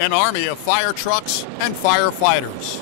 an army of fire trucks and firefighters.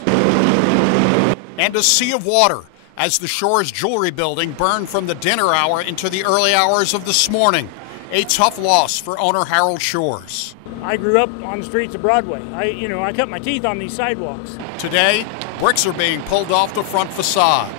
And a sea of water as the Shores Jewelry Building burned from the dinner hour into the early hours of this morning. A tough loss for owner Harold Shores. I grew up on the streets of Broadway. I, you know, I cut my teeth on these sidewalks. Today, bricks are being pulled off the front facade.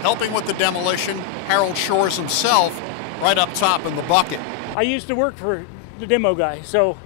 Helping with the demolition, Harold Shores himself, right up top in the bucket. I used to work for the demo guy, so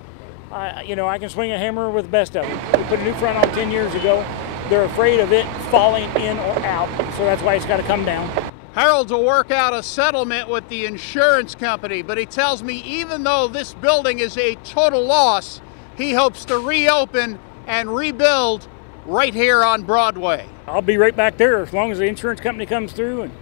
I, you know, I can swing a hammer with the best of them. We put a new front on 10 years ago. They're afraid of it falling in or out, so that's why it's got to come down. Harold's will work out a settlement with the insurance company, but he tells me even though this building is a total loss, he hopes to reopen and rebuild right here on Broadway. I'll be right back there as long as the insurance company comes through and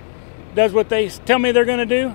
does what they tell me they're going to do.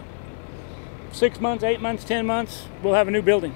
Six months, eight months, ten months, we'll have a new building.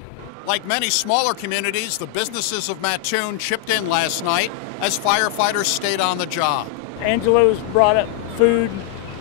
Like many smaller communities, the businesses of Mattoon chipped in last night as firefighters stayed on the job. Angelo's brought up food,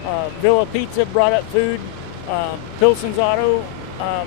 uh, Villa Pizza brought up food, uh, Pilson's Auto um,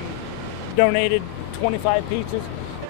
donated 25 pizzas.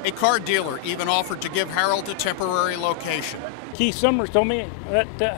A car dealer even offered to give Harold a temporary location. Keith Summers told me that uh,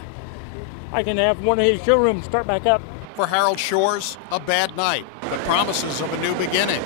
I can have one of his showrooms start back up. For Harold Shores, a bad night, but promises of a new beginning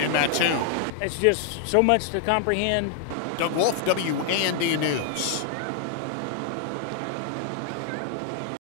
in Mattoon. It's just so much to comprehend. Doug Wolfe, WAND News.